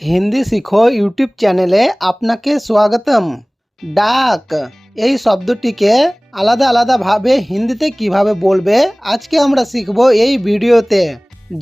হিন্দি শিখো ইউটিউব চ্যানেলে আপনাকে স্বাগতম। ডাক, এই শব্দটিকে আলাদা আলাদাভাবে হিন্দিতে কীভাবে বলবে, আজকে আমরা শিখব এই ভিডিওতে।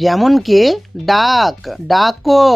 যেমন কি, ডাক, ডাকো,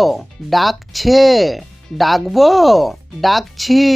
ডাকছে, ডাকবো, ডাকছি,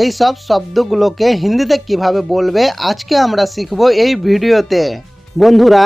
এই সব শব্দগুলোকে হিন্দিতে কীভাবে বলবে, আজকে আমরা শিখব এই ভিডিওতে। বন্ধুরা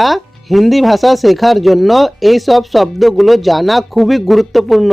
হিন্দি ভাষা শেখার জন্য এই সব শব্দগুলো জানা খুবই গুরুত্বপূর্ণ।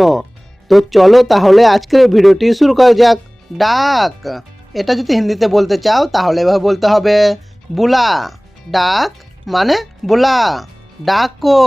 তো চলো তাহলে আজকের ভিডিওটি শুরু করা যাক। ডাক। এটা যদি হিন্দিতে বলতে চাও, তাহলে এভাবে বলতে হবে। বুলা। ডাক মানে বুলা। ডাকো।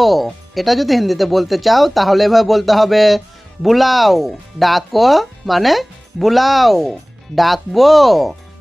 এটা যদি হিন্দিতে বলতে চাও, তাহলে এভাবে বলতে হবে। বুলাও। ডাকো মানে বুলাও। ডাকবো।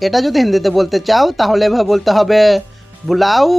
এটা যদি হিন্দিতে বলতে চাও, তাহলে এভাবে বলতে হবে। বুলাও।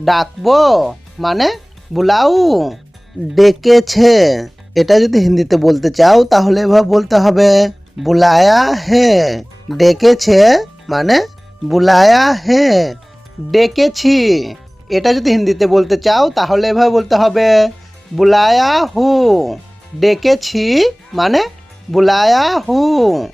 ডাকবো মানে বুলাও। ডেকেছে। এটা যদি হিন্দিতে বলতে চাও, তাহলে এভাবে বলতে হবে, বুলায়া হে। ডেকেছে মানে বুলায়া হে। ডেকেছি। এটা যদি হিন্দিতে বলতে চাও, তাহলে এভাবে বলতে হবে, বুলায়া হু। ডেকেছি মানে বুলায়া হু।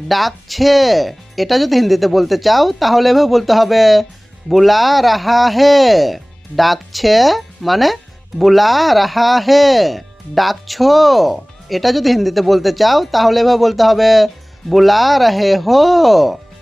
ডাকছে। এটা যদি হিন্দিতে বলতে চাও, তাহলে এভাবে বলতে হবে বুলা রাহা হে। ডাকছে মানে বুলা রাহা হে। ডাকছো। এটা যদি হিন্দিতে বলতে চাও, তাহলে এভাবে বলতে হবে, বুলা রাহে হো।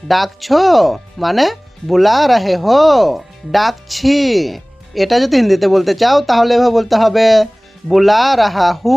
ডাকছো মানে বুলা রাহে হো। ডাকছি। এটা যদি হিন্দিতে বলতে চাও, তাহলে এভাবে বলতে হবে, বুলা রাহা হু।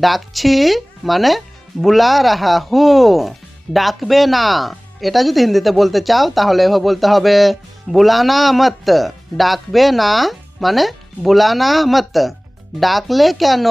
ডাকছি মানে বুলা রাহা হু। ডাকবে না। এটা যদি হিন্দিতে বলতে চাও, তাহলে এভাবে বলতে হবে, বুলানা মত, ডাকবে না। মানে বুলানা মত, ডাকলে কেন?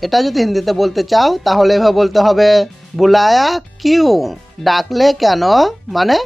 এটা যদি হিন্দিতে বলতে চাও, তাহলে এভাবে বলতে হবে, বুলায়া কিউ, ডাকলে কেন? মানে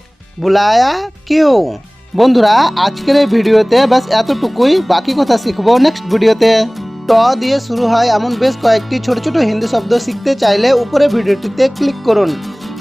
বুলায়া কিউ। বন্ধুরা, আজকের এই ভিডিওতে ব্যাস এতটুকুই, বাকি কথা শিখব নেক্সট ভিডিওতে। ট দিয়ে শুরু হয় এমন বেশ কয়েকটি ছোট ছোট হিন্দি শব্দ শিখতে চাইলে উপরে ভিডিওটিতে ক্লিক করুন।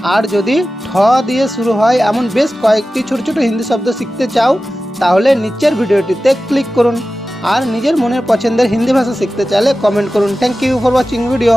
আর যদি ঠ দিয়ে শুরু হয়, এমন বেশ কয়েকটি ছোট ছোট হিন্দি শব্দ শিখতে চাও, তাহলে নিচের ভিডিওটিতে ক্লিক করুন। আর নিজের মনের পছন্দের হিন্দি ভাষা শিখতে চাইলে কমেন্ট করুন। Thank you for watching video